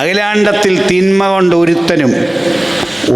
അഖിലാണ്ടത്തിൽ തിന്മ കൊണ്ട് ഒരുത്തനും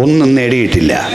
ഒന്നും നേടിയിട്ടില്ല.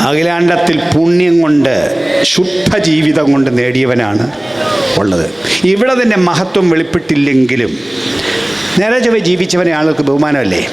അഖിലാണ്ടത്തിൽ പുണ്യം കൊണ്ട് ശുദ്ധ ജീവിതം കൊണ്ട് നേടിയവനാണ് ഉള്ളത്. ഇവിടെ തന്നെ മഹത്വം വെളിപ്പെട്ടില്ലെങ്കിലും നിരജവ ജീവിച്ചവനെ ആളുകൾക്ക് ബഹുമാനമല്ലേ?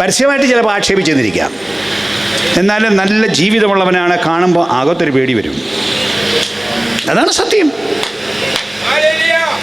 പരസ്യമായിട്ട് ചിലപ്പോൾ ആക്ഷേപിച്ചെന്നിരിക്കാം. എന്നാലും നല്ല ജീവിതമുള്ളവനാണ് കാണുമ്പോൾ അകത്തൊരു പേടി വരും. അതാണ് സത്യം.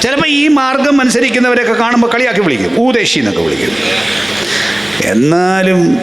ചിലപ്പോൾ ഈ മാർഗം അനുസരിക്കുന്നവരൊക്കെ കാണുമ്പോൾ കളിയാക്കി വിളിക്കും. ഊദേശി എന്നൊക്കെ വിളിക്കും. എന്നാലും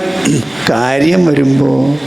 കാര്യം വരുമ്പോൾ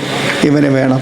ഇവന് വേണം.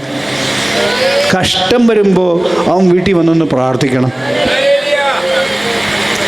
കഷ്ടം വരുമ്പോൾ അവൻ വീട്ടിൽ വന്നൊന്ന് പ്രാർത്ഥിക്കണം.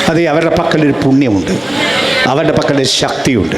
അതെ അവരുടെ പക്കലൊരു പുണ്യമുണ്ട്. അവരുടെ പക്കലൊരു ശക്തിയുണ്ട്.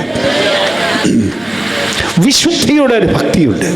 വിശുദ്ധിയുടെ ഒരു ഭക്തിയുണ്ട്.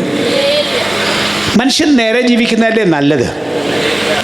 മനുഷ്യൻ നേരെ ജീവിക്കുന്നതല്ലേ നല്ലത്?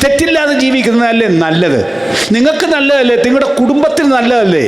തെറ്റില്ലാതെ ജീവിക്കുന്നതല്ലേ നല്ലത്? നിങ്ങൾക്ക് നല്ലതല്ലേ? നിങ്ങളുടെ കുടുംബത്തിന് നല്ലതല്ലേ?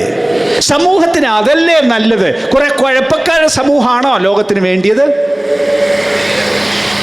സമൂഹത്തിന് അതല്ലേ നല്ലത്? കുറെ കുഴപ്പക്കാരുടെ സമൂഹമാണോ ലോകത്തിന് വേണ്ടിയത്?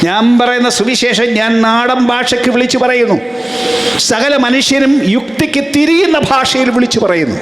ഞാൻ പറയുന്ന സുവിശേഷം ഞാൻ നാടൻ ഭാഷയ്ക്ക് വിളിച്ചു പറയുന്നു. സകല മനുഷ്യനും യുക്തിക്ക് തിരിയുന്ന ഭാഷയിൽ വിളിച്ചു പറയുന്നു.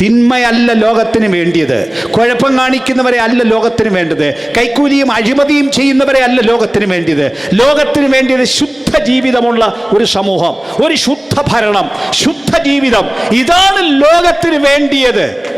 തിന്മയല്ല ലോകത്തിന് വേണ്ടിയത്. കുഴപ്പം കാണിക്കുന്നവരെ അല്ല ലോകത്തിന് വേണ്ടത്. കൈക്കൂലിയും അഴിമതിയും ചെയ്യുന്നവരെ അല്ല ലോകത്തിന് വേണ്ടിയത്. ലോകത്തിന് വേണ്ടിയത് ശുദ്ധ ജീവിതമുള്ള ഒരു സമൂഹം ഒരു ശുദ്ധ ഭരണം ശുദ്ധ ജീവിതം ഇതാണ് ലോകത്തിന് വേണ്ടിയത്.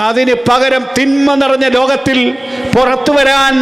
അതിന് പകരം തിന്മ നിറഞ്ഞ ലോകത്തിൽ പുറത്തു വരാൻ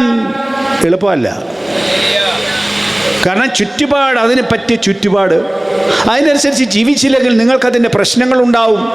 എളുപ്പമല്ല. കാരണം ചുറ്റുപാട് അതിന് പറ്റിയ ചുറ്റുപാട്. അതിനനുസരിച്ച് ജീവിച്ചില്ലെങ്കിൽ നിങ്ങൾക്കതിന്റെ പ്രശ്നങ്ങളുണ്ടാവും.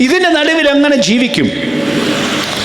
ഇതിന്റെ നടുവിൽ എങ്ങനെ ജീവിക്കും?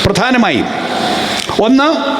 പ്രധാനമായും ഒന്ന്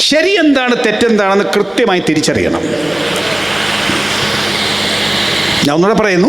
ശരി എന്താണ് തെറ്റെന്താണെന്ന് കൃത്യമായി തിരിച്ചറിയണം. ഞാൻ ഒന്നുകൂടെ പറയുന്നു.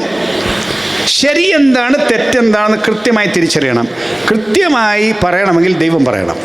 ശരി എന്താണ് തെറ്റെന്താണെന്ന് കൃത്യമായി തിരിച്ചറിയണം. കൃത്യമായി പറയണമെങ്കിൽ ദൈവം പറയണം.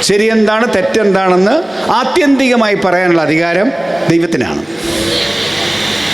ശരി എന്താണ് തെറ്റെന്താണെന്ന് ആത്യന്തികമായി പറയാനുള്ള അധികാരം ദൈവത്തിനാണ്.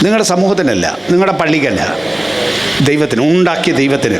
നിങ്ങളുടെ സമൂഹത്തിനല്ല നിങ്ങളുടെ പള്ളിക്കല്ല. ദൈവത്തിന് ഉണ്ടാക്കിയ ദൈവത്തിന്.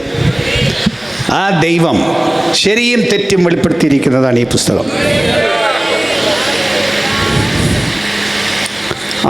ആ ദൈവം ശരിയും തെറ്റും വെളിപ്പെടുത്തിയിരിക്കുന്നതാണ് ഈ പുസ്തകം.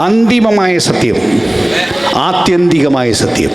അന്തിമമായ സത്യം ആത്യന്തികമായ സത്യം.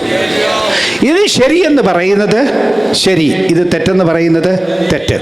ഇത് ശരിയെന്ന് പറയുന്നത് ശരി ഇത് തെറ്റെന്ന് പറയുന്നത് തെറ്റ്.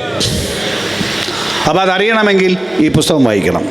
അപ്പോൾ അതറിയണമെങ്കിൽ ഈ പുസ്തകം വായിക്കണം.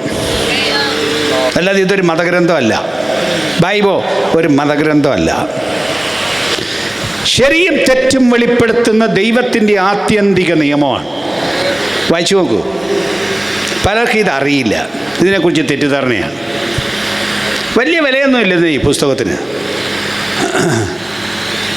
അല്ലാതെ ഇതൊരു മതഗ്രന്ഥമല്ല. ബൈബോ ഒരു മതഗ്രന്ഥമല്ല. ശരിയും തെറ്റും വെളിപ്പെടുത്തുന്ന ദൈവത്തിന്റെ ആത്യന്തിക നിയമമാണ്. വായിച്ചു നോക്കൂ. പലർക്കും ഇതറിയില്ല. ഇതിനെക്കുറിച്ച് തെറ്റിദ്ധാരണയാണ്. വലിയ വിലയൊന്നുമില്ല ഈ പുസ്തകത്തിന്.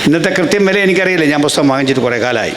ഇന്നത്തെ കൃത്യം വില എനിക്കറിയില്ല. ഞാൻ പുസ്തകം വാങ്ങിച്ചിട്ട് കുറേ കാലമായി.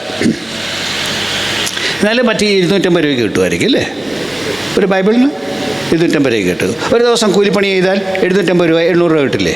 എന്നാലും മറ്റേ ഇരുന്നൂറ്റമ്പത് രൂപയ്ക്ക് കിട്ടുമായിരിക്കും അല്ലേ? ഒരു ബൈബിളിന് ഇരുന്നൂറ്റമ്പത് രൂപ കിട്ടും. ഒരു ദിവസം കൂലിപ്പണി ചെയ്താൽ എഴുന്നൂറ്റമ്പത് രൂപ എണ്ണൂറ് രൂപ കിട്ടില്ലേ?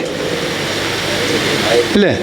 അല്ലേ?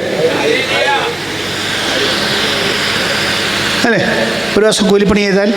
അല്ലേ? ഒരു ദിവസം കൂലിപ്പണി ചെയ്താൽ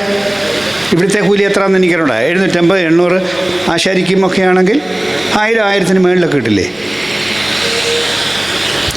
ഇവിടുത്തെ കൂലി എത്രയാണെന്ന് എനിക്കറിയണ്ട എഴുന്നൂറ്റമ്പത് എണ്ണൂറ് ആശാരിക്കും ഒക്കെ ആണെങ്കിൽ ആയിരം ആയിരത്തിന് മുകളിലൊക്കെ കിട്ടില്ലേ?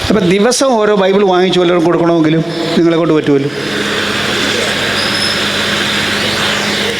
അപ്പം ദിവസം ഓരോ ബൈബിൾ വാങ്ങിച്ചു വല്ലവരും കൊടുക്കണമെങ്കിലും നിങ്ങളെ കൊണ്ട് പറ്റുമല്ലോ.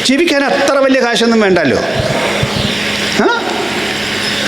ജീവിക്കാൻ അത്ര വലിയ കാശൊന്നും വേണ്ടല്ലോ.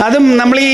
അതും നമ്മൾ ഈ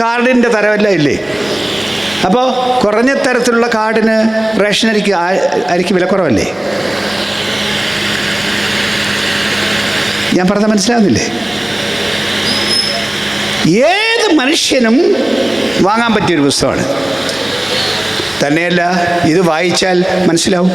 കാർഡിന്റെ തരമല്ല ഇല്ലേ? അപ്പോൾ കുറഞ്ഞ തരത്തിലുള്ള കാർഡിന് റേഷൻ അരിക്ക് അരിക്ക് അരിക്ക് വിലക്കുറവല്ലേ ഞാൻ പറഞ്ഞ മനസ്സിലാവുന്നില്ലേ? ഏത് മനുഷ്യനും വാങ്ങാൻ പറ്റിയൊരു പുസ്തകമാണ്. തന്നെയല്ല ഇത് വായിച്ചാൽ മനസ്സിലാവും.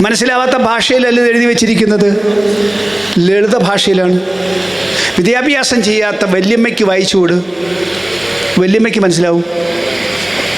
മനസ്സിലാവാത്ത ഭാഷയിലല്ല എഴുതി വെച്ചിരിക്കുന്നത്? ലളിത ഭാഷയിലാണ്. വിദ്യാഭ്യാസം ചെയ്യാത്ത വല്യമ്മയ്ക്ക് വായിച്ചു കൊടു. വല്യമ്മയ്ക്ക് മനസ്സിലാവും.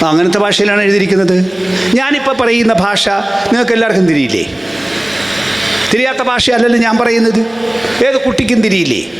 അങ്ങനത്തെ ഭാഷയിലാണ് എഴുതിയിരിക്കുന്നത്. ഞാനിപ്പോൾ പറയുന്ന ഭാഷ നിങ്ങൾക്ക് എല്ലാവർക്കും തിരിയില്ലേ? തിരിയാത്ത ഭാഷയല്ലല്ലോ ഞാൻ പറയുന്നത്. ഏത് കുട്ടിക്കും തിരിയില്ലേ?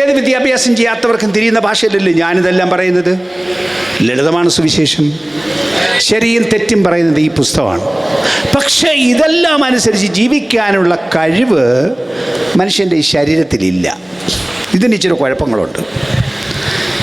ഏത് വിദ്യാഭ്യാസം ചെയ്യാത്തവർക്കും തിരിയുന്ന ഭാഷയല്ലല്ലോ ഞാനിതെല്ലാം പറയുന്നത്. ലളിതമാണ് സുവിശേഷം. ശരിയും തെറ്റും പറയുന്നത് ഈ പുസ്തകമാണ്. പക്ഷേ ഇതെല്ലാം അനുസരിച്ച് ജീവിക്കാനുള്ള കഴിവ് മനുഷ്യന്റെ ഈ ശരീരത്തിലില്ല. ഇതിന് ഇച്ചിരി കുഴപ്പങ്ങളുണ്ട്.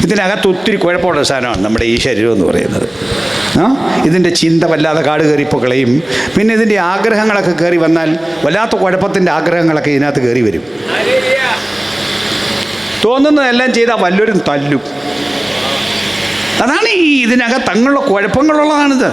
ഇതിനകത്ത് ഒത്തിരി കുഴപ്പമുള്ള സാധനമാണ് നമ്മുടെ ഈ ശരീരം എന്ന് പറയുന്നത്. ആ? ഇതിന്റെ ചിന്ത വല്ലാതെ കാട് കയറിപ്പോൾ പിന്നെ ഇതിന്റെ ആഗ്രഹങ്ങളൊക്കെ കയറി വന്നാൽ വല്ലാത്ത കുഴപ്പത്തിന്റെ ആഗ്രഹങ്ങളൊക്കെ ഇതിനകത്ത് കയറി വരും. തോന്നുന്നതെല്ലാം ചെയ്താൽ വല്ലവരും തല്ലും. അതാണ് ഈ ഇതിനകത്ത് തങ്ങളുടെ കുഴപ്പങ്ങളുള്ളതാണിത്.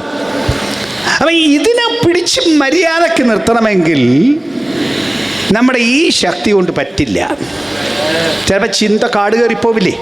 അപ്പം ഇതിനെ പിടിച്ച് മര്യാദയ്ക്ക് നിർത്തണമെങ്കിൽ നമ്മുടെ ഈ ശക്തി കൊണ്ട് പറ്റില്ല. ചിലപ്പോൾ ചിന്ത കാട് കയറിപ്പോവില്ലേ?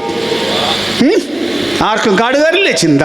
ആർക്കും കാട് കയറില്ലേ ചിന്ത?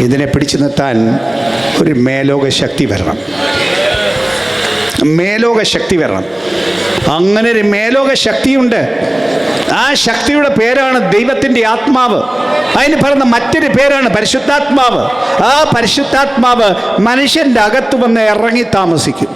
ഇതിനെ പിടിച്ചു നിർത്താൻ ഒരു മേലോക ശക്തി വരണം. മേലോക ശക്തി വരണം. അങ്ങനെ ഒരു മേലോക ശക്തിയുണ്ട്. ആ ശക്തിയുടെ പേരാണ് ദൈവത്തിന്റെ ആത്മാവ്. അതിന് പറയുന്ന മറ്റൊരു പേരാണ് പരിശുദ്ധാത്മാവ്. ആ പരിശുദ്ധാത്മാവ് മനുഷ്യന്റെ അകത്ത് വന്ന് ഇറങ്ങി താമസിക്കും.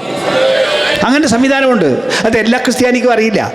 അങ്ങനെ സംവിധാനമുണ്ട്. അത് എല്ലാ ക്രിസ്ത്യാനിക്കും അറിയില്ല.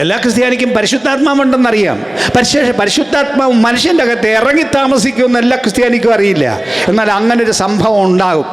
എല്ലാ ക്രിസ്ത്യാനിക്കും പരിശുദ്ധാത്മാവുണ്ടെന്നറിയാം. പരിശേഷ പരിശുദ്ധാത്മാവ് മനുഷ്യന്റെ അകത്ത് ഇറങ്ങി താമസിക്കുമെന്ന് എല്ലാ ക്രിസ്ത്യാനിക്കും അറിയില്ല. എന്നാൽ അങ്ങനൊരു സംഭവം ഉണ്ടാകും.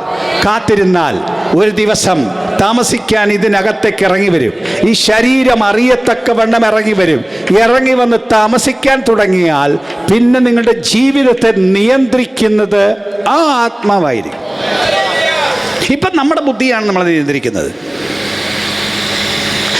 കാത്തിരുന്നാൽ ഒരു ദിവസം താമസിക്കാൻ ഇതിനകത്തേക്ക് ഇറങ്ങി വരും. ഈ ശരീരം അറിയത്തക്കവണ്ണം ഇറങ്ങി വരും. ഇറങ്ങി വന്ന് താമസിക്കാൻ തുടങ്ങിയാൽ പിന്നെ നിങ്ങളുടെ ജീവിതത്തെ നിയന്ത്രിക്കുന്നത് ആ ആത്മാവായിരിക്കും. ഇപ്പം നമ്മുടെ ബുദ്ധിയാണ് നമ്മളെ നിയന്ത്രിക്കുന്നത്.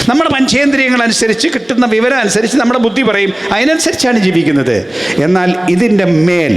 നമ്മുടെ പഞ്ചേന്ദ്രിയങ്ങൾ അനുസരിച്ച് കിട്ടുന്ന വിവരം അനുസരിച്ച് നമ്മുടെ ബുദ്ധി പറയും. അതിനനുസരിച്ചാണ് ജീവിക്കുന്നത്. എന്നാൽ ഇതിന്റെ മേൽ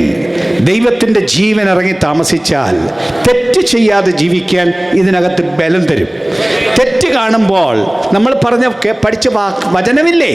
ദൈവത്തിന്റെ ജീവൻ ഇറങ്ങി താമസിച്ചാൽ തെറ്റ് ചെയ്യാതെ ജീവിക്കാൻ ഇതിനകത്ത് ബലം തരും. തെറ്റ് കാണുമ്പോൾ നമ്മൾ പറഞ്ഞ പഠിച്ച വാക്ക് വചനമില്ലേ?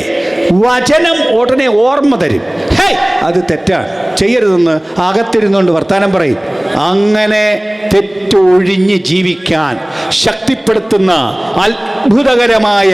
വചനം ഉടനെ ഓർമ്മ തരും. ഹേ അത് തെറ്റാണ്. ചെയ്യരുതെന്ന് അകത്തിരുന്നുകൊണ്ട് വർത്താനം പറയും. അങ്ങനെ തെറ്റൊഴിഞ്ഞ് ജീവിക്കാൻ ശക്തിപ്പെടുത്തുന്ന അത്ഭുതകരമായ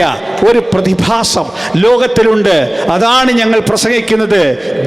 ഒരു പ്രതിഭാസം ലോകത്തിലുണ്ട്. അതാണ് ഞങ്ങൾ പ്രസംഗിക്കുന്നത്.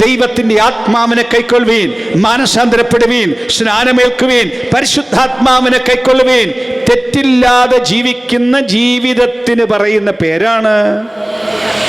ദൈവത്തിന്റെ ആത്മാവിനെ കൈക്കൊള്ളുവീൻ മാനസാന്തരപ്പെടുവീൻ സ്നാനമേൽക്കുവീൻ പരിശുദ്ധാത്മാവിനെ കൈക്കൊള്ളുവീൻ തെറ്റില്ലാതെ ജീവിക്കുന്ന ജീവിതത്തിന് പറയുന്ന പേരാണ്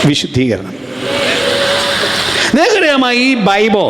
വിശുദ്ധീകരണം. നിങ്ങൾക്കറിയാമോ ഈ ബൈബോ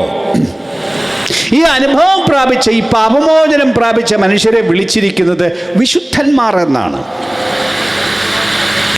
ഈ അനുഭവം പ്രാപിച്ച ഈ പാപമോചനം പ്രാപിച്ച മനുഷ്യരെ വിളിച്ചിരിക്കുന്നത് വിശുദ്ധന്മാർ എന്നാണ്.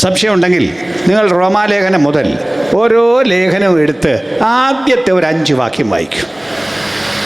സംശയമുണ്ടെങ്കിൽ നിങ്ങൾ റോമാലേഖനം മുതൽ ഓരോ ലേഖനവും എടുത്ത് ആദ്യത്തെ ഒരു അഞ്ച് വാക്യം വായിക്കും.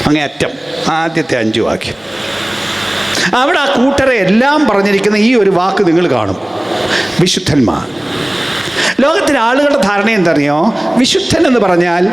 അങ്ങേയറ്റം ആദ്യത്തെ അഞ്ച് വാക്യം. അവിടെ ആ കൂട്ടരെ എല്ലാം പറഞ്ഞിരിക്കുന്ന ഈ ഒരു വാക്ക് നിങ്ങൾ കാണും. വിശുദ്ധന്മാർ. ലോകത്തിലെ ആളുകളുടെ ധാരണ എന്തറിയോ? വിശുദ്ധൻ എന്ന് പറഞ്ഞാൽ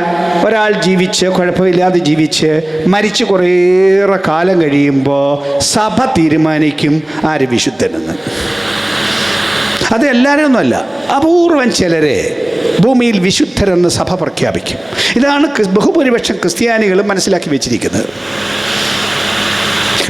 ഒരാൾ ജീവിച്ച് കുഴപ്പമില്ലാതെ ജീവിച്ച് മരിച്ച് കുറേറെ കാലം കഴിയുമ്പോൾ സഭ തീരുമാനിക്കും ആര് വിശുദ്ധനെന്ന്. അത് എല്ലാവരും ഒന്നുമല്ല അപൂർവം ചിലരെ ഭൂമിയിൽ വിശുദ്ധരെന്ന് സഭ പ്രഖ്യാപിക്കും. ഇതാണ് ബഹുഭൂരിപക്ഷം ക്രിസ്ത്യാനികൾ മനസ്സിലാക്കി വെച്ചിരിക്കുന്നത്.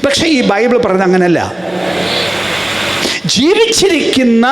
പക്ഷേ ഈ ബൈബിൾ പറയുന്നത് അങ്ങനല്ല. ജീവിച്ചിരിക്കുന്ന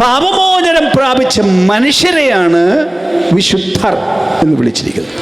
പാപമോചനം പ്രാപിച്ച മനുഷ്യരെയാണ് വിശുദ്ധർ എന്ന് വിളിച്ചിരിക്കുന്നത്.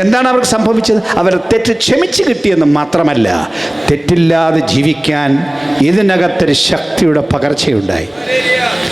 എന്താണ് അവർക്ക് സംഭവിച്ചത്? അവർ തെറ്റ് ക്ഷമിച്ച് കിട്ടിയെന്ന് മാത്രമല്ല തെറ്റില്ലാതെ ജീവിക്കാൻ ഇതിനകത്തൊരു ശക്തിയുടെ പകർച്ചയുണ്ടായി.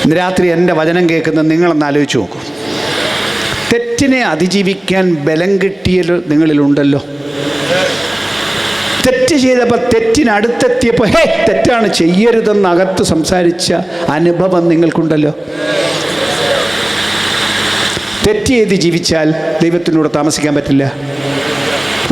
ഇന്ന് രാത്രി എന്റെ വചനം കേൾക്കുന്ന നിങ്ങളൊന്ന് ആലോചിച്ച് നോക്കൂ. തെറ്റിനെ അതിജീവിക്കാൻ ബലം കിട്ടിയ നിങ്ങളിലുണ്ടല്ലോ. തെറ്റ് ചെയ്തപ്പോൾ തെറ്റിനടുത്തെത്തിയപ്പോൾ ഹേ തെറ്റാണ് ചെയ്യരുതെന്ന് അകത്ത് സംസാരിച്ച അനുഭവം നിങ്ങൾക്കുണ്ടല്ലോ. തെറ്റ് ചെയ്ത് ജീവിച്ചാൽ ദൈവത്തിനോട് താമസിക്കാൻ പറ്റില്ല.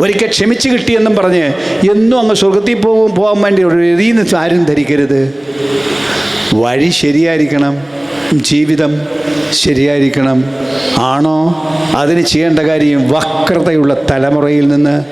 ഒരിക്കൽ ക്ഷമിച്ച് കിട്ടിയെന്നും പറഞ്ഞ് എന്നും അങ്ങ് സ്വർഗത്തിൽ പോകും പോകാൻ വേണ്ടി ഒരു എഴുതിയെന്ന് ആരും ധരിക്കരുത്. വഴി ശരിയായിരിക്കണം ജീവിതം ശരിയായിരിക്കണം. ആണോ? അതിന് ചെയ്യേണ്ട കാര്യം വക്രതയുള്ള തലമുറയിൽ നിന്ന്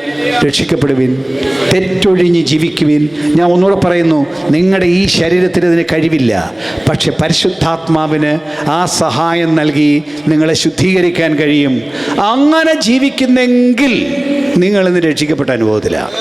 രക്ഷിക്കപ്പെടുവിൻ തെറ്റൊഴിഞ്ഞ് ജീവിക്കുവിൻ. ഞാൻ ഒന്നുകൂടെ പറയുന്നു നിങ്ങളുടെ ഈ ശരീരത്തിന് അതിന് കഴിവില്ല. പക്ഷെ പരിശുദ്ധാത്മാവിന് ആ സഹായം നൽകി നിങ്ങളെ ശുദ്ധീകരിക്കാൻ കഴിയും. അങ്ങനെ ജീവിക്കുന്നെങ്കിൽ നിങ്ങളിന്ന് രക്ഷിക്കപ്പെട്ട അനുഭവത്തിലാണ്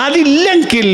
അതില്ലെങ്കിൽ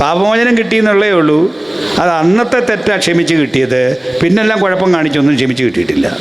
പാപമോചനം കിട്ടിയെന്നുള്ളേ ഉള്ളൂ. അത് അന്നത്തെ തെറ്റാണ് ക്ഷമിച്ച് കിട്ടിയത്. പിന്നെല്ലാം കുഴപ്പം കാണിച്ചൊന്നും ക്ഷമിച്ച് കിട്ടിയിട്ടില്ല.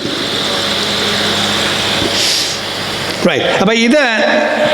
റൈറ്റ് അപ്പം ഇത്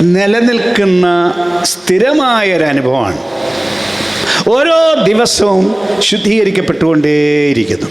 നിലനിൽക്കുന്ന സ്ഥിരമായൊരു അനുഭവമാണ് ഓരോ ദിവസവും ശുദ്ധീകരിക്കപ്പെട്ടുകൊണ്ടേയിരിക്കുന്നു.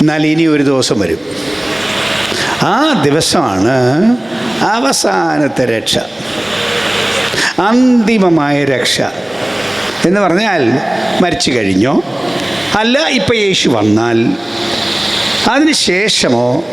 എന്നാൽ ഇനി ഒരു ദിവസം വരും. ആ ദിവസമാണ് അവസാനത്തെ രക്ഷ. അന്തിമമായ രക്ഷ. എന്ന് പറഞ്ഞാൽ മരിച്ചു കഴിഞ്ഞോ? അല്ല ഇപ്പം യേശു വന്നാൽ അതിന് ശേഷമോ?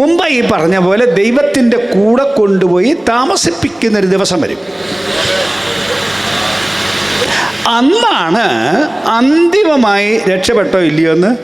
മുമ്പ് പറഞ്ഞ പോലെ ദൈവത്തിന്റെ കൂടെ കൊണ്ടുപോയി താമസിപ്പിക്കുന്നൊരു ദിവസം വരും. അന്നാണ് അന്തിമമായി രക്ഷപ്പെട്ടോ ഇല്ലയോ എന്ന്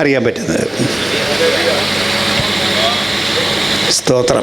അറിയാൻ പറ്റുന്നത്. സ്തോത്രം.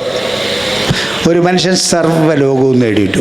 ഒരു മനുഷ്യൻ സർവലോകവും നേടിയിട്ടു.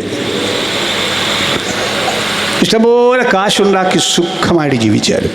ഇഷ്ടംപോലെ കാശുണ്ടാക്കി സുഖമായിട്ട് ജീവിച്ചാലും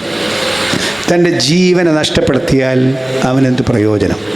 തന്റെ ജീവനെ നഷ്ടപ്പെടുത്തിയാൽ അവനെന്ത് പ്രയോജനം?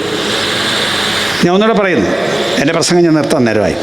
ഞാൻ ഒന്നുകൂടെ പറയുന്നു. എന്റെ പ്രസംഗം ഞാൻ നിർത്താൻ നേരമായി?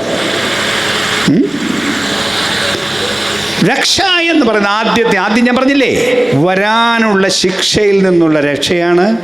രക്ഷ എന്ന് പറയുന്ന ആദ്യത്തെ ആദ്യം ഞാൻ പറഞ്ഞില്ലേ? വരാനുള്ള ശിക്ഷയിൽ നിന്നുള്ള രക്ഷയാണ്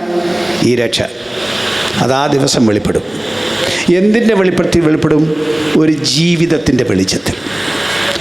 ഈ രക്ഷ. അത് ആ ദിവസം വെളിപ്പെടും. എന്തിന്റെ വെളിപ്പെടുത്തി വെളിപ്പെടും? ഒരു ജീവിതത്തിന്റെ വെളിച്ചത്തിൽ.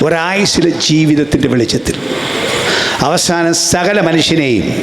ഒരായുസിലെ ജീവിതത്തിന്റെ വെളിച്ചത്തിൽ. അവസാനം സകല മനുഷ്യനെയും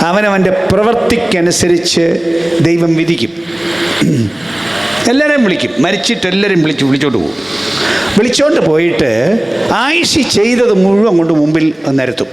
അവനവന്റെ പ്രവൃത്തിക്കനുസരിച്ച് ദൈവം വിധിക്കും. എല്ലാവരെയും വിളിക്കും. മരിച്ചിട്ട് എല്ലാവരെയും വിളിച്ച് വിളിച്ചോണ്ട് പോകും. വിളിച്ചോണ്ട് പോയിട്ട് ആയിഷി ചെയ്തത് മുഴുവൻ കൊണ്ട് മുമ്പിൽ നിരത്തും.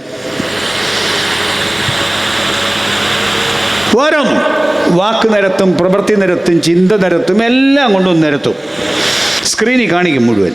ഓരോന്നും വാക്ക് നിരത്തും പ്രവൃത്തി നിരത്തും ചിന്ത നിരത്തും എല്ലാം കൊണ്ടും നിരത്തും. സ്ക്രീനിൽ കാണിക്കും മുഴുവൻ.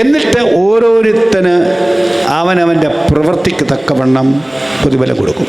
എന്നിട്ട് ഓരോരുത്തന് അവനവന്റെ പ്രവൃത്തിക്ക് തക്കവണ്ണം പ്രതിഫലം കൊടുക്കും.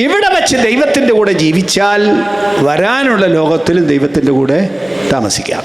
ഇവിടെ വെച്ച് ദൈവത്തിന്റെ കൂടെ ജീവിച്ചാൽ വരാനുള്ള ലോകത്തിലും ദൈവത്തിന്റെ കൂടെ താമസിക്കാം.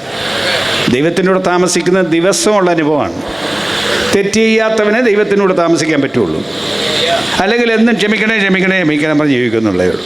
ദൈവത്തിന്റെ കൂടെ താമസിക്കുന്ന ദിവസമുള്ള അനുഭവമാണ്. തെറ്റ് ചെയ്യാത്തവനെ ദൈവത്തിനോട് താമസിക്കാൻ പറ്റുള്ളൂ. അല്ലെങ്കിൽ എന്നും ക്ഷമിക്കണേ ക്ഷമിക്കണേ ക്ഷമിക്കണം പറഞ്ഞ് ജീവിക്കുന്നുള്ളേ ഉള്ളൂ.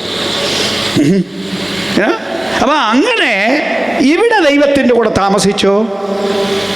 അപ്പോൾ അങ്ങനെ ഇവിടെ ദൈവത്തിന്റെ കൂടെ താമസിച്ചോ?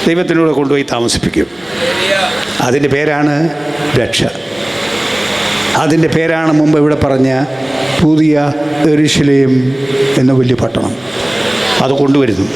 ദൈവത്തിന്റെ കൂടെ കൊണ്ടുപോയി താമസിപ്പിക്കും. അതിന്റെ പേരാണ് രക്ഷ. അതിന്റെ പേരാണ് മുമ്പ് ഇവിടെ പറഞ്ഞ പുതിയ എറിശിലയും എന്ന വലിയ പട്ടണം. അത് കൊണ്ടുവരുന്നു.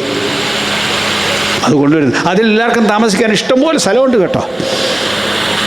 അത് കൊണ്ടുവരുന്നു. അതിലെല്ലാവർക്കും താമസിക്കാൻ ഇഷ്ടംപോലെ സ്ഥലമുണ്ട് കേട്ടോ.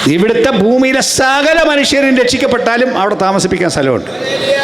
ഇവിടുത്തെ ഭൂമിയിലെ സകല മനുഷ്യരും രക്ഷിക്കപ്പെട്ടാലും അവിടെ താമസിപ്പിക്കാൻ സ്ഥലമുണ്ട്.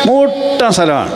മൂട്ടം സ്ഥലമാണ്.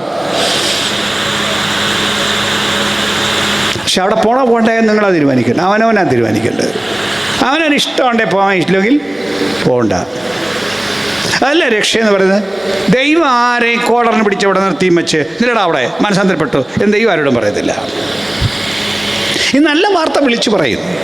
പക്ഷെ അവിടെ പോണോ പോകണ്ടേ നിങ്ങളാ തീരുമാനിക്കണം അവനവനാ തീരുമാനിക്കേണ്ടത്. അവനവന് ഇഷ്ടമുണ്ടേ പോകാൻ ഇഷ്ടമെങ്കിൽ പോകണ്ട അതല്ല രക്ഷ എന്ന് പറയുന്നത്? ദൈവം ആരെയും കോളറിന് പിടിച്ച് അവിടെ നിർത്തിയും വെച്ച്? നിലടാ അവിടെ മനസ്സാന്തരപ്പെട്ടു. എന്ന് ദൈവം ആരോടും പറയത്തില്ല. ഈ നല്ല വാർത്ത വിളിച്ചു പറയുന്നു.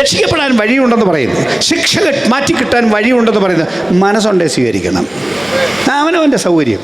രക്ഷിക്കപ്പെടാൻ വഴിയുണ്ടെന്ന് പറയുന്നു. ശിക്ഷ മാറ്റിക്കിട്ടാൻ വഴിയുണ്ടെന്ന് പറയുന്നു. മനസ്സുണ്ടേ സ്വീകരിക്കണം. അവനവന്റെ സൗകര്യം.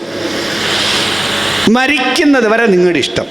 മരിക്കുന്നത് വരെ നിങ്ങളുടെ ഇഷ്ടം.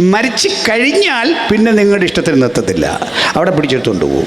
മരിച്ചു കഴിഞ്ഞാൽ പിന്നെ നിങ്ങളുടെ ഇഷ്ടത്തിന് നിർത്തത്തില്ല. അവിടെ പിടിച്ചെടുത്തുകൊണ്ട് പോകും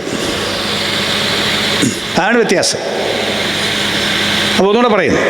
അതാണ് വ്യത്യാസം. അപ്പോൾ ഒന്നുകൂടെ പറയുന്നു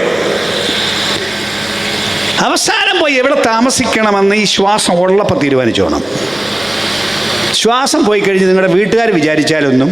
അവസാനം പോയി എവിടെ താമസിക്കണമെന്ന് ഈ ശ്വാസം ഉള്ളപ്പോൾ തീരുമാനിച്ചോണം ശ്വാസം പോയി കഴിഞ്ഞ് നിങ്ങളുടെ വീട്ടുകാർ വിചാരിച്ചാലൊന്നും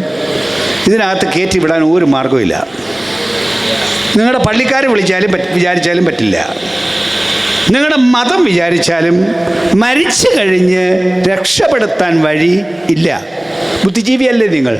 ഇതിനകത്ത് കയറ്റി വിടാൻ ഒരു മാർഗമില്ല നിങ്ങളുടെ പള്ളിക്കാർ വിളിച്ചാലും വിചാരിച്ചാലും പറ്റില്ല. നിങ്ങളുടെ മതം വിചാരിച്ചാലും മരിച്ചു കഴിഞ്ഞ് രക്ഷപ്പെടുത്താൻ വഴി ഇല്ല. ബുദ്ധിജീവിയല്ലേ നിങ്ങൾ?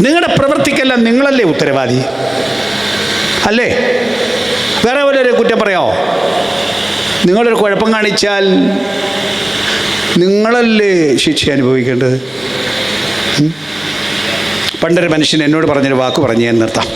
നിങ്ങളുടെ പ്രവൃത്തിക്കെല്ലാം നിങ്ങളല്ലേ ഉത്തരവാദി? അല്ലേ? വേറെ വല്ലൊരു കുറ്റം പറയാമോ നിങ്ങളൊരു കുഴപ്പം കാണിച്ചാൽ നിങ്ങളല്ലേ ശിക്ഷ അനുഭവിക്കേണ്ടത്? പണ്ടൊരു മനുഷ്യൻ എന്നോട് പറഞ്ഞൊരു വാക്ക് പറഞ്ഞു ഞാൻ നിർത്താം.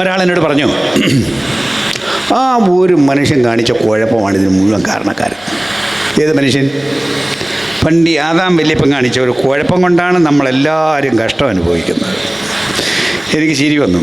ഒരാൾ എന്നോട് പറഞ്ഞു ആ ഒരു മനുഷ്യൻ കാണിച്ച കുഴപ്പമാണ് ഇതിന് മുഴുവൻ കാരണക്കാരൻ. ഏത് മനുഷ്യൻ? പണ്ട് ആദാം വല്യപ്പൻ കാണിച്ച ഒരു കുഴപ്പം കൊണ്ടാണ് നമ്മളെല്ലാവരും കഷ്ടം അനുഭവിക്കുന്നത്. എനിക്ക് ചിരി വന്നു.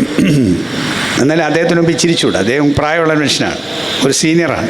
എന്നാലും അദ്ദേഹത്തിന് മുമ്പ് ചിരിച്ചുകൂടാ. അദ്ദേഹം പ്രായമുള്ള മനുഷ്യനാണ്. ഒരു സീനിയറാണ്.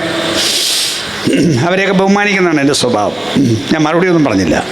അവരെയൊക്കെ ബഹുമാനിക്കുന്നതാണ് എന്റെ സ്വഭാവം. ഞാൻ മറുപടി ഒന്നും പറഞ്ഞില്ല.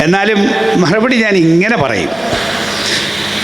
എന്നാലും മറുപടി ഞാൻ ഇങ്ങനെ പറയും.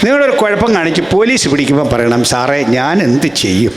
നിങ്ങളൊരു കുഴപ്പം കാണിച്ച് പോലീസ് പിടിക്കുമ്പോൾ പറയണം സാറേ ഞാൻ എന്ത് ചെയ്യും?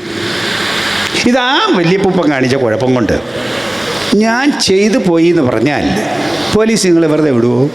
ഇതാ വലിയപ്പൂപ്പം കാണിച്ച കുഴപ്പം കൊണ്ട് ഞാൻ ചെയ്തു പോയി എന്ന് പറഞ്ഞാൽ പോലീസ് നിങ്ങൾ വെറുതെ വിടുവോ?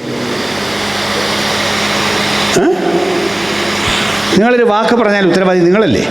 നിങ്ങളൊരു വാക്ക് പറഞ്ഞാൽ ഉത്തരവാദി നിങ്ങളല്ലേ?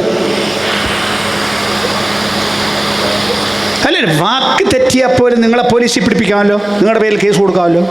അല്ല വാക്ക് തെറ്റിയാൽ പോലും നിങ്ങളെ പോലീസിൽ പിടിപ്പിക്കാമല്ലോ? നിങ്ങളുടെ പേരിൽ കേസ് കൊടുക്കാമല്ലോ?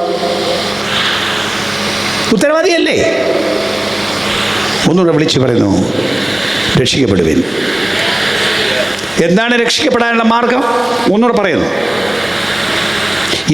ഉത്തരവാദിയല്ലേ? ഒന്നുകൂടെ വിളിച്ചു പറയുന്നു. രക്ഷിക്കപ്പെടുവിൻ. എന്താണ് രക്ഷിക്കപ്പെടാനുള്ള മാർഗം? ഒന്നുകൂടെ പറയുന്നു.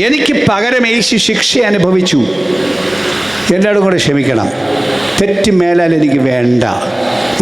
എനിക്ക് പകരം യേശു ശിക്ഷ അനുഭവിച്ചു. എല്ലാവരും കൂടെ ക്ഷമിക്കണം. തെറ്റ് മേലാൽ എനിക്ക് വേണ്ട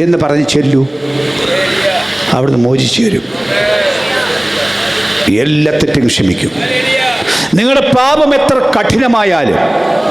എന്ന് പറഞ്ഞ് ചെല്ലൂ. അവിടുന്ന് മോചിച്ചു വരും. എല്ലാ തെറ്റും ക്ഷമിക്കും. നിങ്ങളുടെ പാപം എത്ര കഠിനമായാലും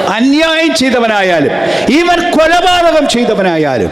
അന്യായം ചെയ്തവനായാലും ഇവൻ കൊലപാതകം ചെയ്തവനായാലും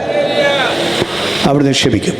അവിടുന്ന് ക്ഷമിക്കും.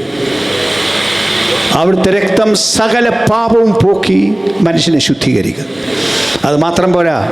അവിടുത്തെ രക്തം സകല പാപവും പോക്കി മനുഷ്യനെ ശുദ്ധീകരിക്കും. അത് മാത്രം പോരാ.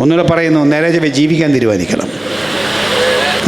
ഒന്നുകൂടെ പറയുന്നു നേരെ ജീവിക്കാൻ തീരുമാനിക്കണം.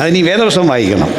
അതിന് വേദവശം വായിക്കണം.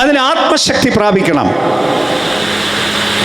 അതിന് ആത്മശക്തി പ്രാപിക്കണം.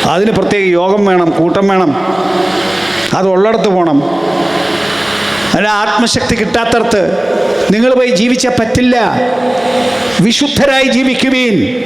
അതിന് പ്രത്യേക യോഗം വേണം കൂട്ടം വേണം. അത് ഉള്ളിടത്ത് പോകണം അതിന് ആത്മശക്തി കിട്ടാത്തടത്ത് നിങ്ങൾ പോയി ജീവിച്ചാൽ പറ്റില്ല. വിശുദ്ധരായി ജീവിക്കുവീൻ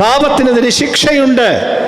പാപത്തിനെതിരെ ശിക്ഷയുണ്ട്.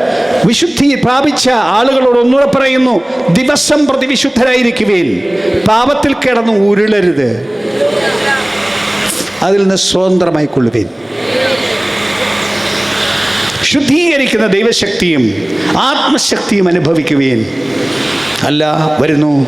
വിശുദ്ധി പ്രാപിച്ച ആളുകളോട് ഒന്നുകൂടെ പറയുന്നു ദിവസം പ്രതി വിശുദ്ധരായിരിക്കുവേൽ പാപത്തിൽ കിടന്ന് ഉരുളരുത്. അതിൽ നിന്ന് സ്വതന്ത്രമായി കൊള്ളുവേൻ. ശുദ്ധീകരിക്കുന്ന ദൈവശക്തിയും ആത്മശക്തിയും അനുഭവിക്കുകയും അല്ല വരുന്നു.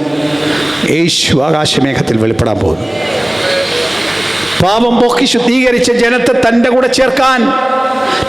യേശു ആകാശമേഘത്തിൽ വെളിപ്പെടാൻ പോകുന്നു. പാപം പൊക്കി ശുദ്ധീകരിച്ച ജനത്തെ തന്റെ കൂടെ ചേർക്കാൻ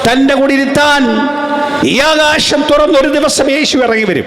തന്റെ കൂടെ ഇരുത്താൻ ഈ ആകാശം തുറന്ന് ഒരു ദിവസം യേശു ഇറങ്ങി വരും.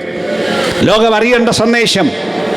ലോകം അറിയേണ്ട സന്ദേശം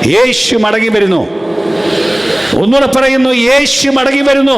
യേശു മടങ്ങി വരുന്നു. ഒന്നുകൂടെ പറയുന്നു യേശു മടങ്ങി വരുന്നു.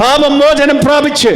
പാപം മോചനം പ്രാപിച്ച്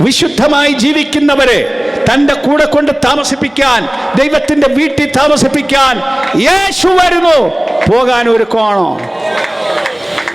വിശുദ്ധമായി ജീവിക്കുന്നവരെ തന്റെ കൂടെ കൊണ്ട് താമസിപ്പിക്കാൻ ദൈവത്തിന്റെ വീട്ടിൽ താമസിപ്പിക്കാൻ യേശു വരുന്നു. പോകാൻ ഒരു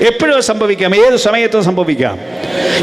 എപ്പോഴും സംഭവിക്കാം. ഏത് സമയത്തും സംഭവിക്കാം.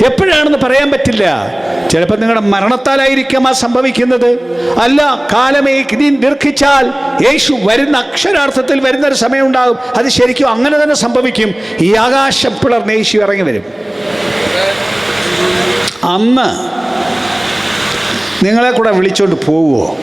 എപ്പോഴാണെന്ന് പറയാൻ പറ്റില്ല. ചിലപ്പോൾ നിങ്ങളുടെ മരണത്താലായിരിക്കാം ആ സംഭവിക്കുന്നത്. അല്ല കാലമേ ഇതിൻ ദീർഘിച്ചാൽ യേശു വരുന്ന അക്ഷരാർത്ഥത്തിൽ വരുന്ന ഒരു സമയം ഉണ്ടാകും അത് ശരിക്കും അങ്ങനെ തന്നെ സംഭവിക്കും. ഈ ആകാശം പിളർന്ന് യേശു ഇറങ്ങി വരും. അന്ന് നിങ്ങളെ കൂടെ വിളിച്ചോണ്ട് പോവുമോ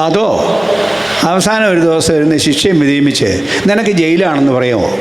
അതോ അവസാനം ഒരു ദിവസം ഇരുന്ന് ശിക്ഷയും വിധിമിച്ച് നിനക്ക് ജയിലാണെന്ന് പറയുമോ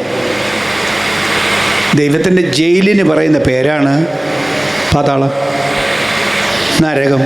ദൈവത്തിന്റെ ജയിലിന് പറയുന്ന പേരാണ് പാതാളം നരകം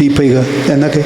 തീപ്പൈക എന്നൊക്കെ.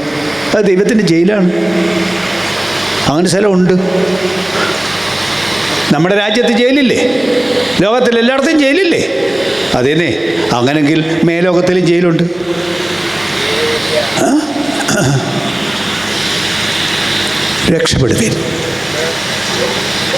അത് ദൈവത്തിന്റെ ജയിലാണ്. അങ്ങനെ സ്ഥലമുണ്ട്. നമ്മുടെ രാജ്യത്ത് ജയിലില്ലേ? ലോകത്തിൽ എല്ലായിടത്തും ജയിലില്ലേ? അതേനെ അങ്ങനെങ്കിൽ മേലോകത്തിലും ജയിലുണ്ട്. ആ?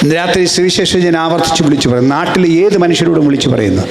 രാത്രി സുവിശേഷം ഞാൻ ആവർത്തിച്ച് വിളിച്ചു പറയും നാട്ടിൽ ഏത് മനുഷ്യരോടും വിളിച്ചു പറയുന്നു.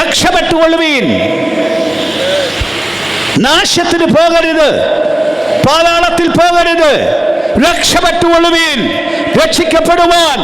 രക്ഷപ്പെട്ടുകൊള്ളുവീൻ. നാശത്തിന് പോകരുത്. പാതാളത്തിൽ പോകരുത്. രക്ഷപ്പെട്ടുകൊള്ളുവീൻ. രക്ഷിക്കപ്പെടുവാൻ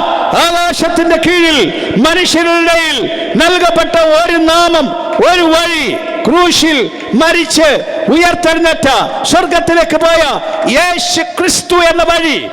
ആകാശത്തിന്റെ കീഴിൽ മനുഷ്യരുടെ നൽകപ്പെട്ട ഒരു നാമം ഒരു വഴി ക്രൂശിൽ മരിച്ച് ഉയർത്തെഴുന്നേറ്റ സ്വർഗത്തിലേക്ക് പോയ യേശു ക്രിസ്തു എന്ന വഴി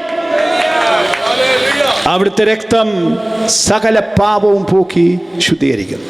അവിടുത്തെ രക്തം സകല പാപവും പോക്കി ശുദ്ധീകരിക്കുന്നു.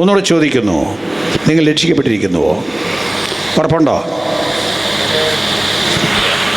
ഒന്നുകൂടെ ചോദിക്കുന്നു നിങ്ങൾ രക്ഷിക്കപ്പെട്ടിരിക്കുന്നുവോ? ഉറപ്പുണ്ടോ?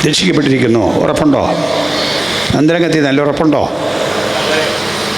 രക്ഷിക്കപ്പെട്ടിരിക്കുന്നു ഉറപ്പുണ്ടോ? അന്തരംഗത്തിൽ നല്ല ഉറപ്പുണ്ടോ?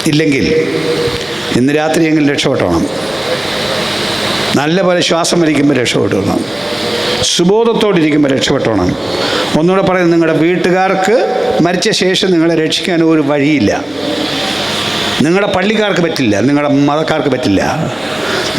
ഇല്ലെങ്കിൽ ഇന്ന് രാത്രി എങ്കിലും രക്ഷപ്പെട്ടണം നല്ലപോലെ ശ്വാസം വലിക്കുമ്പോൾ രക്ഷപ്പെട്ടണം സുബോധത്തോടിരിക്കുമ്പോൾ രക്ഷപ്പെട്ടണം ഒന്നുകൂടെ പറയുന്നത് നിങ്ങളുടെ വീട്ടുകാർക്ക് മരിച്ച ശേഷം നിങ്ങളെ രക്ഷിക്കാൻ ഒരു വഴിയില്ല. നിങ്ങളുടെ പള്ളിക്കാർക്ക് പറ്റില്ല നിങ്ങളുടെ മതക്കാർക്ക് പറ്റില്ല.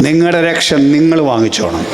നിങ്ങളുടെ രക്ഷ നിങ്ങൾ വാങ്ങിച്ചോണം.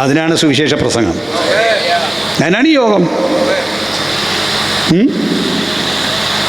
അതിനാണ് സുവിശേഷ പ്രസംഗം. അതിനാണ് ഈ യോഗം?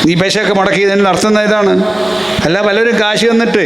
ഈ പൈസയൊക്കെ മുടക്കിയതിന് നടത്തുന്ന ഇതാണ്? അല്ല പലരും കാശ് തന്നിട്ട്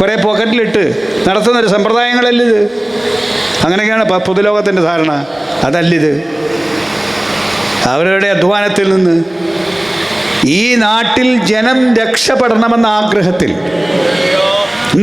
കുറേ പോക്കറ്റിലിട്ട് നടത്തുന്ന ഒരു സമ്പ്രദായങ്ങളല്ല ഇത്? അങ്ങനെയൊക്കെയാണ് പൊതുലോകത്തിന്റെ ധാരണ. അതല്ലിത് അവരുടെ അധ്വാനത്തിൽ നിന്ന് ഈ നാട്ടിൽ ജനം രക്ഷപ്പെടണമെന്ന ആഗ്രഹത്തിൽ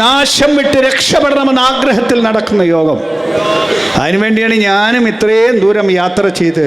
നാശം വിട്ട് രക്ഷപ്പെടണമെന്ന ആഗ്രഹത്തിൽ നടക്കുന്ന യോഗം. അതിനുവേണ്ടിയാണ് ഞാനും ഇത്രയും ദൂരം യാത്ര ചെയ്ത്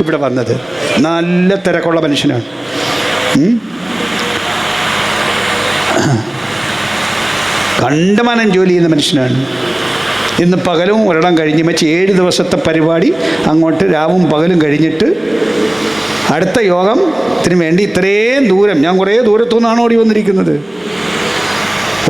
ഇവിടെ വന്നത്. നല്ല തിരക്കുള്ള മനുഷ്യനാണ്? കണ്ടമാനം ജോലി ചെയ്യുന്ന മനുഷ്യനാണ്. ഇന്ന് പകലും ഒരിടം കഴിഞ്ഞ് വെച്ച് ഏഴ് ദിവസത്തെ പരിപാടി അങ്ങോട്ട് രാവും പകലും കഴിഞ്ഞിട്ട് അടുത്ത യോഗം യോഗത്തിന് വേണ്ടി ഇത്രയും ദൂരം ഞാൻ കുറേ ദൂരത്തു നിന്നാണ് ഓടി വന്നിരിക്കുന്നത്.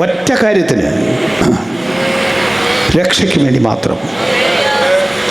ഒറ്റ കാര്യത്തിന്. രക്ഷയ്ക്ക് വേണ്ടി മാത്രം.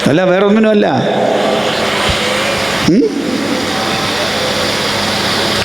അല്ല വേറെ ഒന്നിനുമല്ല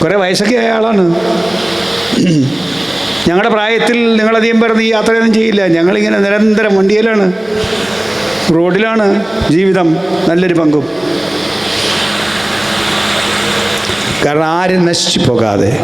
കുറേ വയസ്സൊക്കെ ആയ ആളാണ്. ഞങ്ങളുടെ പ്രായത്തിൽ നിങ്ങളധികം പേർ ഈ യാത്രയൊന്നും ചെയ്യില്ല. ഞങ്ങളിങ്ങനെ നിരന്തരം വണ്ടിയിലാണ് റോഡിലാണ് ജീവിതം നല്ലൊരു പങ്കും. കാരണം ആരും നശിച്ചു പോകാതെ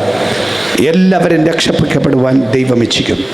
എല്ലാവരും രക്ഷപ്പെടുവാൻ ദൈവം ഇച്ഛിക്കും.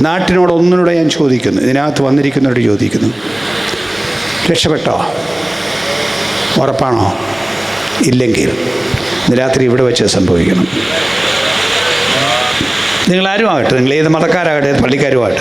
നാട്ടിനോട് ഒന്നിനോട് ഞാൻ ചോദിക്കുന്നു. ഇതിനകത്ത് വന്നിരിക്കുന്നവരോട് ചോദിക്കുന്നു. രക്ഷപ്പെട്ടോ? ഉറപ്പാണോ? ഇല്ലെങ്കിൽ. രാത്രി ഇവിടെ വെച്ച് സംഭവിക്കണം. നിങ്ങളാരും ആകട്ടെ നിങ്ങൾ ഏത് മതക്കാരാകട്ടെ? പള്ളിക്കാരുമാകട്ടെ?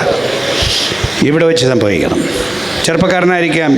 ഇവിടെ വെച്ച് സംഭവിക്കണം. ചെറുപ്പക്കാരനായിരിക്കാം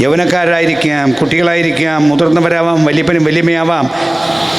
യൗവനക്കാരായിരിക്കാം കുട്ടികളായിരിക്കാം മുതിർന്നവരാവാം വലിയപ്പനും വലിയമ്മയാവാം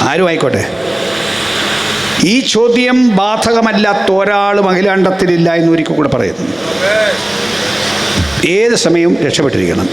ആരും ആയിക്കോട്ടെ. ഈ ചോദ്യം ബാധകമല്ലാത്ത ഒരാളും അഖിലാണ്ടത്തിലില്ല എന്ന് ഒരിക്കൽ കൂടെ പറയുന്നു. ഏത് സമയവും രക്ഷപ്പെട്ടിരിക്കണം.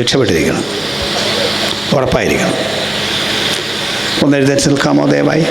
രക്ഷപ്പെട്ടിരിക്കണം. ഉറപ്പായിരിക്കണം. ഒന്ന് എഴുന്നേറ്റ് നിൽക്കാമോ ദയവായി?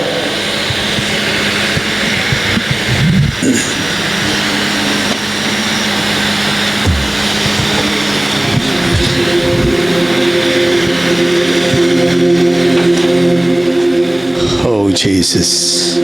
Jesus.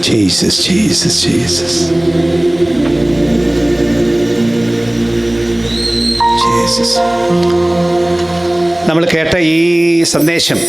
Jesus, Jesus, Jesus. Jesus. നമ്മൾ കേട്ട ഈ സന്ദേശം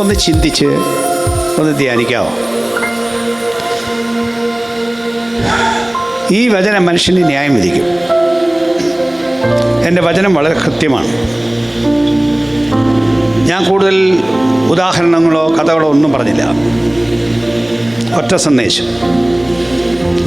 ഒന്ന് ചിന്തിച്ച് ഒന്ന് ധ്യാനിക്കാവോ ഈ വചനം മനുഷ്യനെ ന്യായം വിധിക്കും എന്റെ വചനം വളരെ കൃത്യമാണ് ഞാൻ കൂടുതൽ ഉദാഹരണങ്ങളോ കഥകളോ ഒന്നും പറഞ്ഞില്ല. ഒറ്റ സന്ദേശം.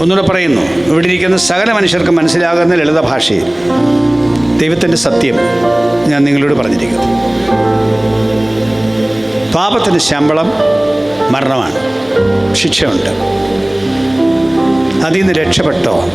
ഒന്നുകൂടെ പറയുന്നു. ഇവിടെ ഇരിക്കുന്ന സകല മനുഷ്യർക്ക് മനസ്സിലാകുന്ന ലളിത ഭാഷയിൽ ദൈവത്തിന്റെ സത്യം ഞാൻ നിങ്ങളോട് പറഞ്ഞിരിക്കുന്നു. പാപത്തിന്റെ ശമ്പളം മരണമാണ്. ശിക്ഷയുണ്ട്. അതിൽ നിന്ന് രക്ഷപ്പെട്ടോ?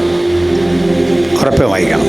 ഉറപ്പ് വായിക്കണം.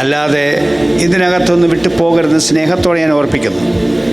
അല്ലാതെ ഇതിനകത്തൊന്ന് വിട്ടു പോകരുത് സ്നേഹത്തോടെ ഞാൻ ഓർപ്പിക്കുന്നു.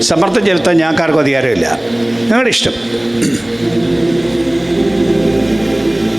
സമ്മർദ്ദം ചെലുത്താൻ ഞങ്ങൾക്കാർക്കും അധികാരമില്ല. നിങ്ങളുടെ ഇഷ്ടം.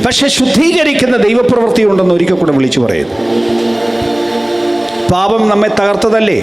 പക്ഷെ ശുദ്ധീകരിക്കുന്ന ദൈവപ്രവൃത്തി ഉണ്ടെന്ന് ഒരിക്കൽ കൂടെ വിളിച്ചു പറയുന്നു. പാപം നമ്മെ തകർത്തതല്ലേ?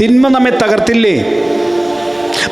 തിന്മ നമ്മെ തകർത്തില്ലേ?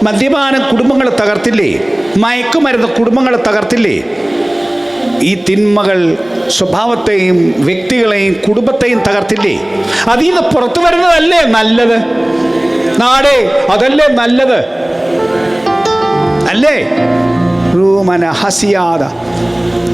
മദ്യപാനം കുടുംബങ്ങളെ തകർത്തില്ലേ? മയക്കുമരുന്ന് കുടുംബങ്ങളെ തകർത്തില്ലേ? ഈ തിന്മകൾ സ്വഭാവത്തെയും വ്യക്തികളെയും കുടുംബത്തെയും തകർത്തില്ലേ? അതിൽ നിന്ന് പുറത്തു വരുന്നതല്ലേ നല്ലത്? നാടേ അതല്ലേ നല്ലത്? അല്ലേ? റൂമന ഹസിയാത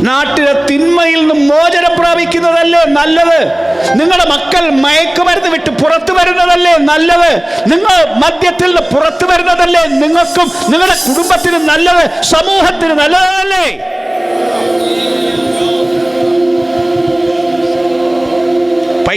നാട്ടിലെ തിന്മയിൽ നിന്ന് മോചനം പ്രാപിക്കുന്നതല്ലേ നല്ലത്? നിങ്ങളുടെ മക്കൾ മയക്കുമരുന്ന് വിട്ട് പുറത്തു വരുന്നതല്ലേ നല്ലത്? നിങ്ങൾ മദ്യത്തിൽ നിന്ന് പുറത്തു വരുന്നതല്ലേ നിങ്ങൾക്കും നിങ്ങളുടെ കുടുംബത്തിനും നല്ലത്? സമൂഹത്തിന് നല്ലതല്ലേ?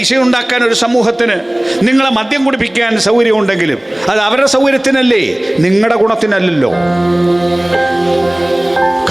പൈസ ഉണ്ടാക്കാൻ ഒരു സമൂഹത്തിന് നിങ്ങളെ മദ്യം കുടിപ്പിക്കാൻ സൗകര്യം ഉണ്ടെങ്കിലും അത് അവരുടെ സൗകര്യത്തിനല്ലേ? നിങ്ങളുടെ ഗുണത്തിനല്ലല്ലോ.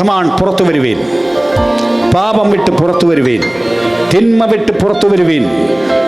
കമാൺ പുറത്തു വരുവേൻ. പാപം വിട്ട് പുറത്തു വരുവേൻ. തിന്മ വിട്ട് പുറത്തു വരുവേൻ.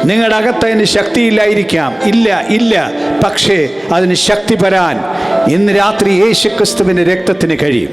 നിങ്ങളുടെ അകത്ത് അതിന് ശക്തിയില്ലായിരിക്കാം. ഇല്ല ഇല്ല. പക്ഷേ അതിന് ശക്തി വരാൻ ഇന്ന് രാത്രി യേശുക്രിസ്തുവിന്റെ രക്തത്തിന് കഴിയും.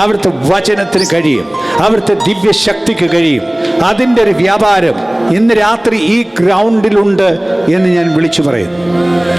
അവിടുത്തെ വചനത്തിന് കഴിയും. അവിടുത്തെ ദിവ്യശക്തിക്ക് കഴിയും. അതിന്റെ ഒരു വ്യാപാരം ഇന്ന് രാത്രി ഈ ഗ്രൗണ്ടിലുണ്ട് എന്ന് ഞാൻ വിളിച്ചു പറയുന്നു.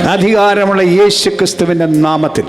അധികാരമുള്ള യേശു ക്രിസ്തുവിന്റെ നാമത്തിൽ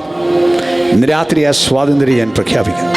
ഇന്ന് രാത്രി ആ സ്വാതന്ത്ര്യം ഞാൻ പ്രഖ്യാപിക്കും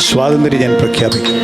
സ്വാതന്ത്ര്യം ഞാൻ പ്രഖ്യാപിക്കും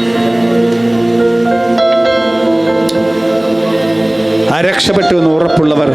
ആ രക്ഷപ്പെട്ടു എന്ന് ഉറപ്പുള്ളവർ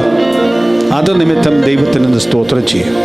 അത് നിമിത്തം ദൈവത്തിൽ നിന്ന് സ്തോത്രം ചെയ്യും.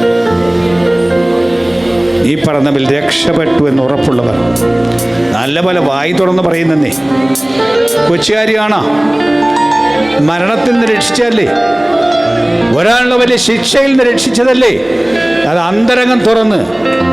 ഈ പറഞ്ഞതിൽ രക്ഷപ്പെട്ടു എന്ന് ഉറപ്പുള്ളവർ. നല്ല പോലെ വായി തുറന്ന് പറയുന്നേ കൊച്ചുകാരിയാണോ? മരണത്തിൽ നിന്ന് രക്ഷിച്ചല്ലേ ഒരാളുടെ വലിയ ശിക്ഷയിൽ നിന്ന് രക്ഷിച്ചതല്ലേ? അത് അന്തരംഗം തുറന്ന്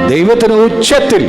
ദൈവത്തിന് ഉച്ചത്തിൽ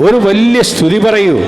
ഒരു വലിയ സ്തുതി പറയൂ.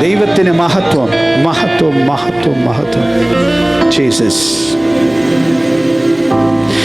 ദൈവത്തിന് മഹത്വം മഹത്വം മഹത്വം മഹത്വം. ജീസസ്.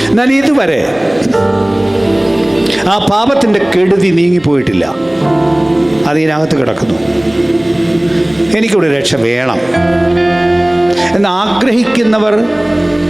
എന്നാൽ ഇതുവരെ ആ പാപത്തിന്റെ കെടുതി നീങ്ങിപ്പോയിട്ടില്ല. അതിനകത്ത് കിടക്കുന്നു. എനിക്കിവിടെ രക്ഷ വേണം. എന്ന് ആഗ്രഹിക്കുന്നവർ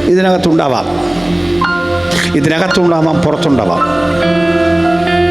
ഇതിനകത്തുണ്ടാവാം. ഇതിനകത്തുണ്ടാവാം പുറത്തുണ്ടാവാം.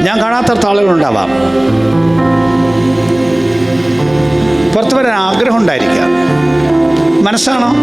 ഞാൻ കാണാത്ത ആളുകളുണ്ടാവാം. പുറത്തു വരാൻ ആഗ്രഹം ഉണ്ടായിരിക്കാം. മനസ്സാണോ?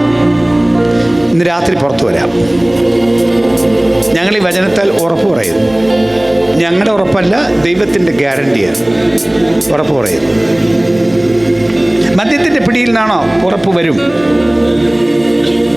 ഇന്ന് രാത്രി പുറത്തു വരാം. ഞങ്ങൾ ഈ വചനത്താൽ ഉറപ്പ് പറയുന്നു. ഞങ്ങളുടെ ഉറപ്പല്ല ദൈവത്തിന്റെ ഗ്യാരണ്ടിയാണ്. ഉറപ്പ് പറയുന്നു. മദ്യത്തിന്റെ പിടിയിൽ നിന്നാണോ ഉറപ്പ് വരും?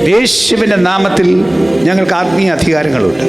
യേശുവിന്റെ നാമത്തിൽ ഞങ്ങൾക്ക് ആത്മീയ അധികാരങ്ങളുണ്ട്.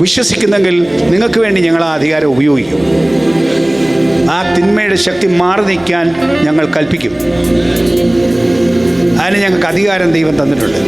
വിശ്വസിക്കുന്നെങ്കിൽ നിങ്ങൾക്ക് വേണ്ടി ഞങ്ങൾ ആ അധികാരം ഉപയോഗിക്കും. ആ തിന്മയുടെ ശക്തി മാറി നിൽക്കാൻ ഞങ്ങൾ കൽപ്പിക്കും. അതിന് ഞങ്ങൾക്ക് അധികാരം ദൈവം തന്നിട്ടുണ്ട്.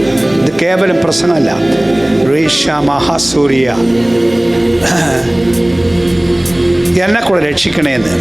ഇത് കേവലം പ്രശ്നമല്ല. റീഷ മഹാസൂര്യ. എന്നെ കൂടെ രക്ഷിക്കണേന്ന്.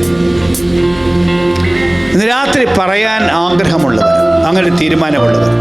ഇന്ന് രാത്രി പറയാൻ ആഗ്രഹമുള്ളവർ അങ്ങനെ തീരുമാനമുള്ളവർ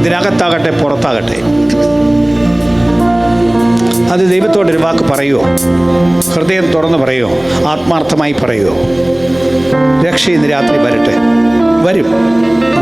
ഇതിനകത്താകട്ടെ പുറത്താകട്ടെ. അത് ദൈവത്തോട് ഒരു വാക്ക് പറയുമോ ഹൃദയം തുറന്ന് പറയുമോ ആത്മാർത്ഥമായി പറയുമോ രക്ഷ ഇന്ന് രാത്രി വരട്ടെ. വരും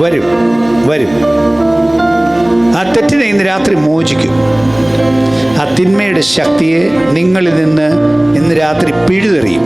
വരും വരും. ആ തെറ്റിനെ ഇന്ന് രാത്രി മോചിക്കും. ആ തിന്മയുടെ ശക്തിയെ നിങ്ങളിൽ നിന്ന് ഇന്ന് രാത്രി പിഴുതെറിയും.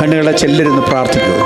കണ്ണുകളെ ചെല്ലരുന്ന് പ്രാർത്ഥിക്കുക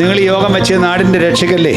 നിങ്ങൾ യോഗം വെച്ച് നാടിന്റെ രക്ഷയ്ക്കല്ലേ?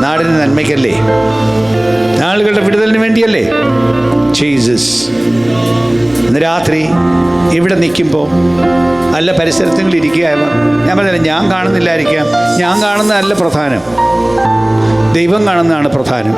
നാടിന്റെ നന്മയ്ക്കല്ലേ? ആളുകളുടെ വിടുതലിന് വേണ്ടിയല്ലേ? ജീസസ് ഇന്ന് രാത്രി ഇവിടെ നിൽക്കുമ്പോൾ നല്ല പരിസരത്തിൽ ഞാൻ പറഞ്ഞില്ല ഞാൻ കാണുന്നില്ലായിരിക്കാം. ഞാൻ കാണുന്നതല്ല പ്രധാനം. ദൈവം കാണുന്നതാണ് പ്രധാനം.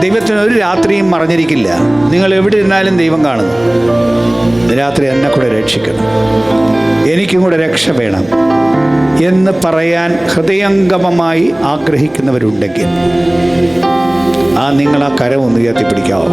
ദൈവത്തിന് ഒരു രാത്രിയും മറഞ്ഞിരിക്കില്ല. നിങ്ങൾ എവിടെ ഇരുന്നാലും ദൈവം കാണുന്നു. രാത്രി എന്നെ കൂടെ രക്ഷിക്കണം. എനിക്കും കൂടെ രക്ഷ വേണം എന്ന് പറയാൻ ഹൃദയംഗമമായി ആഗ്രഹിക്കുന്നവരുണ്ടെങ്കിൽ ആ നിങ്ങൾ ആ കരം ഒന്ന് ഉയർത്തിപ്പിടിക്കാവോ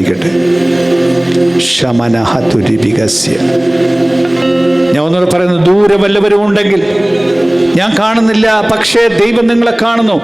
ഉയർന്നു ശമനഹതുരിപികസ്യ ഞാൻ ഒന്നുകൂടെ പറയുന്നു ദൂരെ വല്ലവരും ഉണ്ടെങ്കിൽ ഞാൻ കാണുന്നില്ല പക്ഷേ ദൈവം നിങ്ങളെ കാണുന്നു.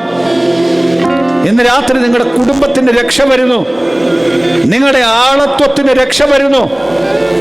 ഇന്ന് രാത്രി നിങ്ങളുടെ കുടുംബത്തിന് രക്ഷ വരുന്നു. നിങ്ങളുടെ ആളത്വത്തിന് രക്ഷ വരുന്നു.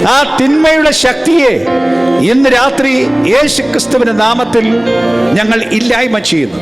ആ തിന്മയുടെ ശക്തിയെ ഇന്ന് രാത്രി യേശുക്രിസ്തുവിന്റെ നാമത്തിൽ ഞങ്ങൾ ഇല്ലായ്മ ചെയ്യുന്നു.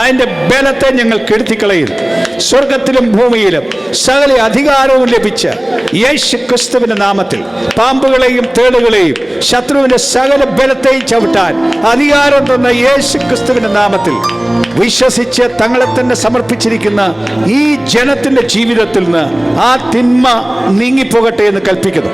അതിന്റെ ബലത്തെ ഞങ്ങൾ കെടുത്തിക്കളയുന്നു. സ്വർഗത്തിലും ഭൂമിയിലും സകല അധികാരവും ലഭിച്ച യേശു ക്രിസ്തുവിന്റെ നാമത്തിൽ പാമ്പുകളെയും തേടുകളെയും ശത്രുവിന്റെ സകല ബലത്തെയും ചവിട്ടാൻ അധികാരം തന്ന യേശു ക്രിസ്തുവിന്റെ നാമത്തിൽ വിശ്വസിച്ച് തങ്ങളെ തന്നെ സമർപ്പിച്ചിരിക്കുന്ന ഈ ജനത്തിന്റെ ജീവിതത്തിൽ നിന്ന് ആ തിന്മ നീങ്ങിപ്പോകട്ടെ എന്ന് കൽപ്പിക്കുന്നു.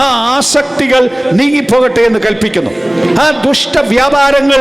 ആ ആസക്തികൾ നീങ്ങിപ്പോകട്ടെ എന്ന് കൽപ്പിക്കുന്നു. ആ ദുഷ്ട വ്യാപാരങ്ങൾ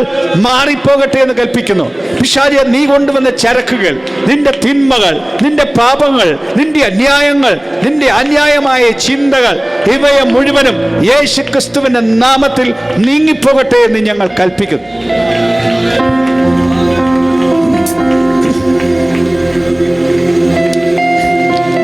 മാറിപ്പോകട്ടെ എന്ന് കൽപ്പിക്കുന്നു. പിശാചിയ നീ കൊണ്ടുവന്ന ചരക്കുകൾ നിന്റെ തിന്മകൾ നിന്റെ പാപങ്ങൾ നിന്റെ അന്യായങ്ങൾ നിന്റെ അന്യായമായ ചിന്തകൾ ഇവയെ മുഴുവനും യേശു ക്രിസ്തുവിന്റെ നാമത്തിൽ നീങ്ങിപ്പോകട്ടെ എന്ന് ഞങ്ങൾ കൽപ്പിക്കുന്നു.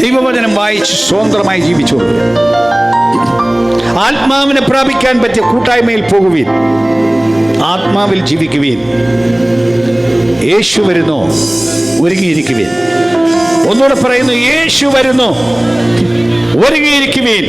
ദൈവവചനം വായിച്ച് സ്വതന്ത്രമായി ജീവിച്ചു. ആത്മാവിനെ പ്രാപിക്കാൻ പറ്റിയ കൂട്ടായ്മയിൽ പോകുവീൻ. ആത്മാവിൽ ജീവിക്കുവീൻ. യേശു വരുന്നു ഒരുങ്ങിയിരിക്കുവീൻ. ഒന്നുകൂടെ പറയുന്നു യേശു വരുന്നു ഒരുങ്ങിയിരിക്കുവീൻ.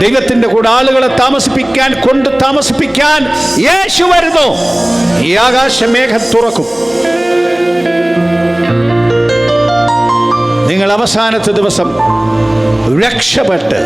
ദൈവത്തിന്റെ കൂടെ ആളുകളെ താമസിപ്പിക്കാൻ കൊണ്ട് താമസിപ്പിക്കാൻ യേശു വരുന്നു. ഈ ആകാശമേഘം തുറക്കും. നിങ്ങൾ അവസാനത്തെ ദിവസം രക്ഷപ്പെട്ട്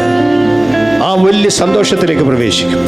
ആ വലിയ സന്തോഷത്തിലേക്ക് പ്രവേശിക്കും.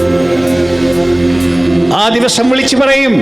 ആ ദിവസം വിളിച്ചു പറയും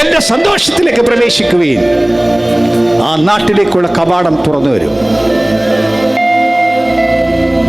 എന്റെ സന്തോഷത്തിലേക്ക് പ്രവേശിക്കുകയും ആ നാട്ടിലേക്കുള്ള കവാടം തുറന്നു വരും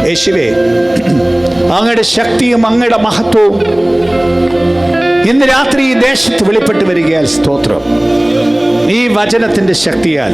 യേശുവേ അങ്ങയുടെ ശക്തിയും അങ്ങയുടെ മഹത്വവും ഇന്ന് രാത്രി ഈ ദേശത്ത് വെളിപ്പെട്ട് വരികയാൽ സ്തോത്രം. ഈ വചനത്തിന്റെ ശക്തിയാൽ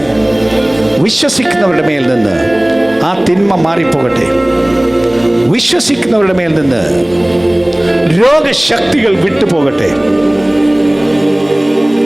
വിശ്വസിക്കുന്നവരുടെ മേൽ നിന്ന് ആ തിന്മ മാറിപ്പോകട്ടെ. വിശ്വസിക്കുന്നവരുടെ മേൽ നിന്ന് രോഗശക്തികൾ വിട്ടുപോകട്ടെ.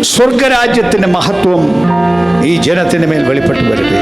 സ്വർഗരാജ്യത്തിന്റെ മഹത്വം ഈ ജനത്തിന്റെ മേൽ വെളിപ്പെട്ടു വരട്ടെ.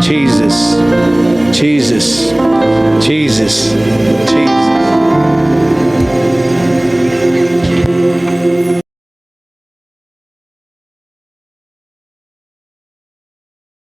Jesus Jesus Jesus.